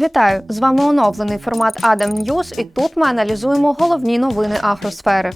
Вітаю! З вами оновлений формат Адам News і тут ми аналізуємо головні новини агросфери.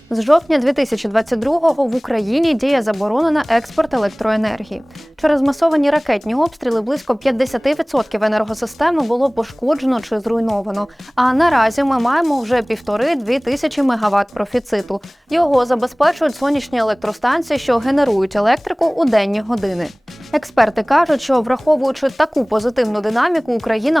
З жовтня 2022-го в Україні діє заборона на експорт електроенергії. Через масовані ракетні обстріли близько 50% енергосистеми було пошкоджено чи зруйновано. А наразі ми маємо вже півтори-дві тисячі мегаватт профіциту. Його забезпечують сонячні електростанції, що генерують електрику у денні години. Експерти кажуть, що враховуючи таку позитивну динаміку, Україна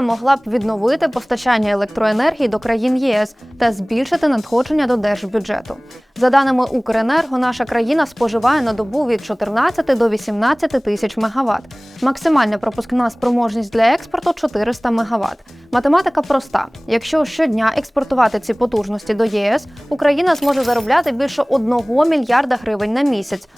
могла б відновити постачання електроенергії до країн ЄС та збільшити надходження до держбюджету. За даними Укренерго, наша країна споживає на добу від 14 до 18 тисяч мегаватт. Максимальна пропускна спроможність для експорту 400 мегаватт. Математика проста: якщо щодня експортувати ці потужності до ЄС, Україна зможе заробляти більше 1 мільярда гривень на місяць,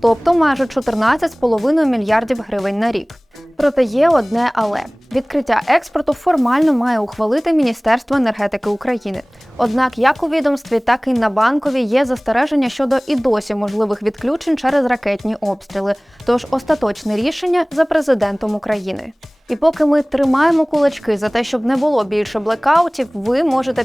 тобто майже 14,5 мільярдів гривень на рік. Проте є одне але відкриття експорту формально має ухвалити Міністерство енергетики України. Однак, як у відомстві, так і на банковій є застереження щодо і досі можливих відключень через ракетні обстріли. Тож остаточне рішення за президентом України. І поки ми тримаємо кулачки за те, щоб не було більше блекаутів, ви можете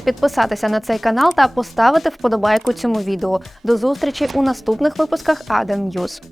підписатися на цей канал та поставити вподобайку цьому відео. До зустрічі у наступних випусках Адам Ньюз.